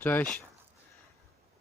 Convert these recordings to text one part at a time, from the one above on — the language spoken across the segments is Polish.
Cześć,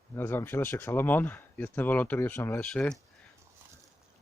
nazywam się Leszek Salomon, jestem wolontariuszem Leszy,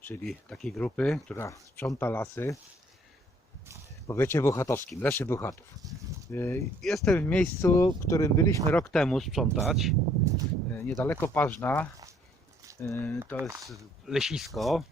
czyli takiej grupy, która sprząta lasy w powiecie bełchatowskim, Leszy Bełchatów. Y, Jestem w miejscu, w którym byliśmy rok temu sprzątać, y, niedaleko Pażna, Y, to jest lesisko,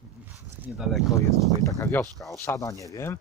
niedaleko jest tutaj taka wioska, osada, nie wiem.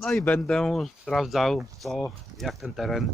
No i będę sprawdzał, co, jak ten teren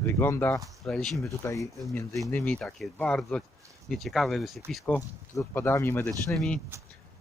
wygląda. Znaleźliśmy tutaj między innymi takie bardzo nieciekawe wysypisko z odpadami medycznymi.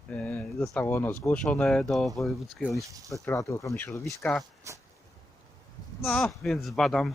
E, Zostało ono zgłoszone do Wojewódzkiego Inspektoratu Ochrony Środowiska. No, więc zbadam,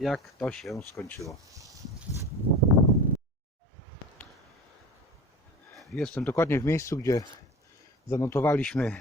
jak to się skończyło. Jestem dokładnie w miejscu, gdzie zanotowaliśmy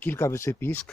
kilka wysypisk.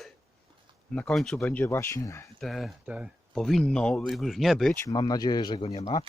Na końcu będzie właśnie te, te powinno już nie być, mam nadzieję, że go nie ma,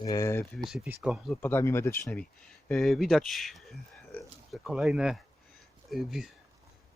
e, wysypisko z odpadami medycznymi. E, Widać e, te kolejne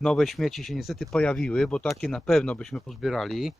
nowe śmieci się niestety pojawiły, bo takie na pewno byśmy pozbierali.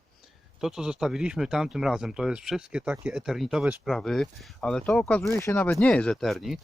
To, co zostawiliśmy tamtym razem, to jest wszystkie takie eternitowe sprawy, ale to okazuje się nawet nie jest eternit.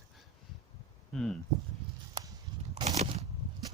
Hmm.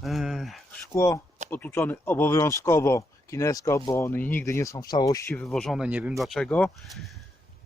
E, Szkło potłuczone obowiązkowo kinesko, bo one nigdy nie są w całości wywożone, nie wiem dlaczego.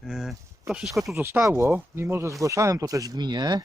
E, To wszystko tu zostało, mimo że zgłaszałem to też gminie.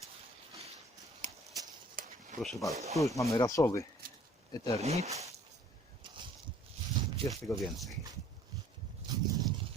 Proszę bardzo, tu już mamy rasowy Eternit. Jest tego więcej.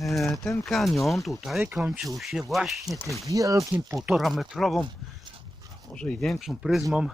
E, Ten kanion tutaj kończył się właśnie tym wielkim, półtora metrową, może i większą pryzmą,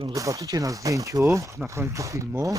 którą zobaczycie na zdjęciu na końcu filmu.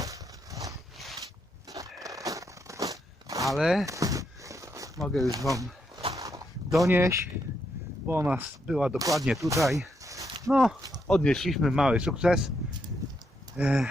Ale mogę już Wam donieść, bo ona była dokładnie tutaj. No, odnieśliśmy mały sukces. E,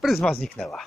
Pryzma zniknęła.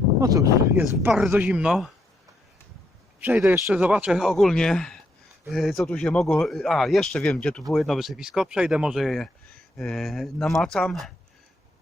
No cóż, jest bardzo zimno. Przejdę jeszcze, zobaczę ogólnie co tu się mogło. A, jeszcze wiem, gdzie tu było jedno wysypisko. Przejdę, może je e, namacam.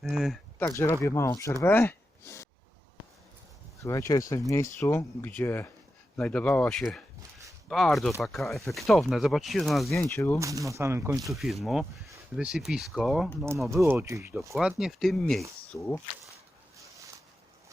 E, Także robię małą przerwę. Słuchajcie, jestem w miejscu, gdzie znajdowała się bardzo taka efektowne. Zobaczcie, że na zdjęciu na samym końcu filmu wysypisko, no ono było gdzieś dokładnie w tym miejscu.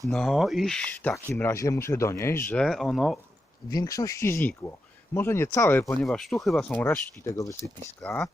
No i w takim razie muszę donieść, że ono w większości znikło. Może nie całe, ponieważ tu chyba są resztki tego wysypiska.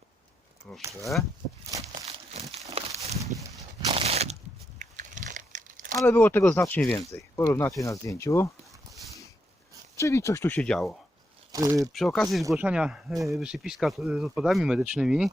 Proszę. Ale było tego znacznie więcej. Porównacie na zdjęciu. Czyli coś tu się działo. Yy, Przy okazji zgłoszenia yy, wysypiska z odpadami medycznymi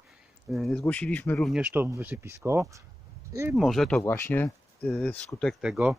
yy, zgłosiliśmy również to wysypisko i może to właśnie wskutek tego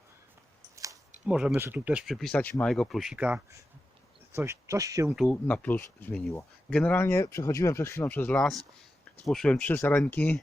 możemy sobie tu też przypisać małego plusika coś, coś się tu na plus zmieniło. Generalnie przechodziłem przed chwilą przez las, spłoszyłem trzy sarenki.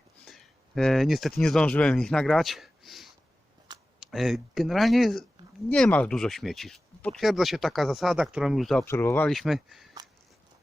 E, niestety nie zdążyłem ich nagrać. E, generalnie nie ma dużo śmieci. Potwierdza się taka zasada, którą już zaobserwowaliśmy.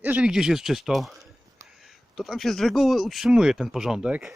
Jeżeli gdzieś jest czysto, to tam się z reguły utrzymuje ten porządek.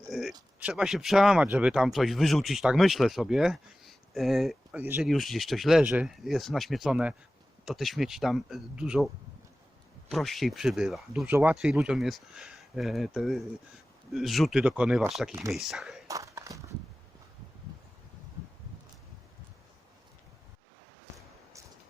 E, trzeba się przełamać, żeby tam coś wyrzucić, tak myślę sobie. E, jeżeli już gdzieś coś leży, jest naśmiecone, to te śmieci tam e, dużo prościej przybywa. Dużo łatwiej ludziom jest e, te rzuty dokonywać w takich miejscach.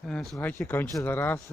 E, Słuchajcie, kończę zaraz.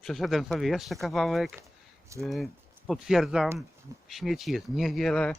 Przeszedłem sobie jeszcze kawałek. Potwierdzam, śmieci jest niewiele.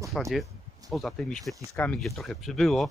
W zasadzie poza tymi świetliskami, gdzie trochę przybyło,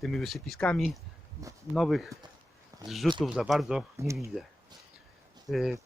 tymi wysypiskami nowych zrzutów za bardzo nie widzę. Y,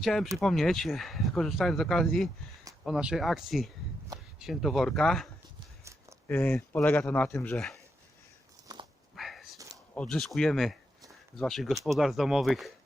Chciałem przypomnieć, e, korzystając z okazji, o naszej akcji Świętoworka. Y, Polega to na tym, że odzyskujemy z Waszych gospodarstw domowych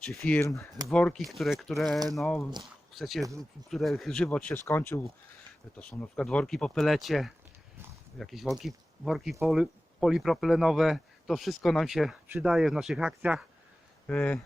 czy firm worki, które, które no, chcecie, których żywot się skończył. To są na przykład worki po pelecie, jakieś worki, worki poli, polipropylenowe. To wszystko nam się przydaje w naszych akcjach. E,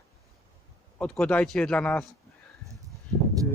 Odkładajcie dla nas,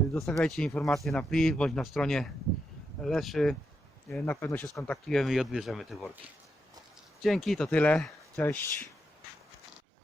e, zostawiajcie informacje na priv bądź na stronie Leszy e, na pewno się skontaktujemy i odbierzemy te worki. Dzięki, to tyle. Cześć.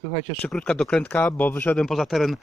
Słuchajcie, jeszcze krótka dokrętka, bo wyszedłem poza teren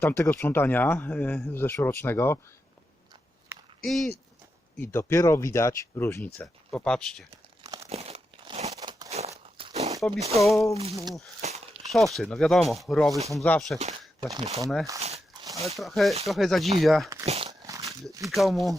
tamtego sprzątania zeszłorocznego i, i dopiero widać różnicę. Popatrzcie. To blisko mm, szosy, no wiadomo, rowy są zawsze zaśmieszone, ale trochę, trochę zadziwia, że nikomu,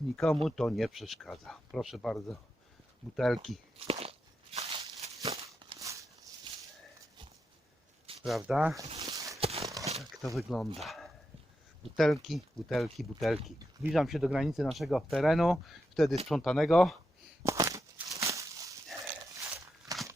nikomu to nie przeszkadza. Proszę bardzo, butelki. Prawda? Tak to wygląda. Butelki, butelki, butelki. Zbliżam się do granicy naszego terenu, wtedy sprzątanego.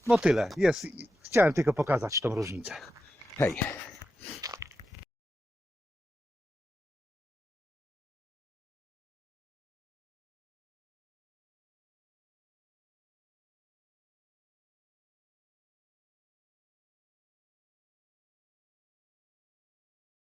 No tyle. Jest. Chciałem tylko pokazać tą różnicę. Hej.